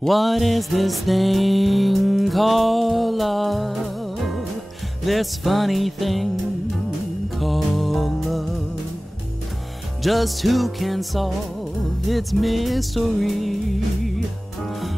What is this thing called love? This funny thing called love. Just who can solve its mystery?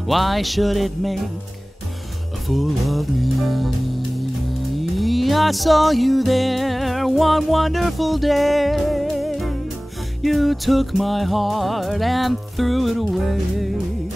Why should it make a fool of me? I saw you there one wonderful day. You took my heart and threw it away.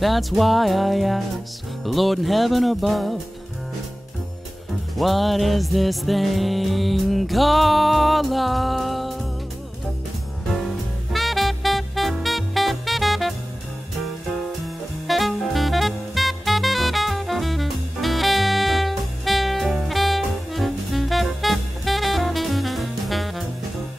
That's why I asked the Lord in heaven above, What is this thing called love?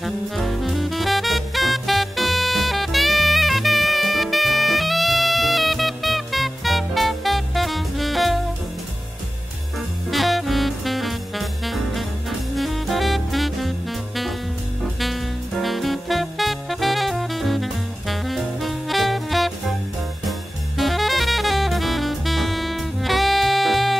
Mm-hmm.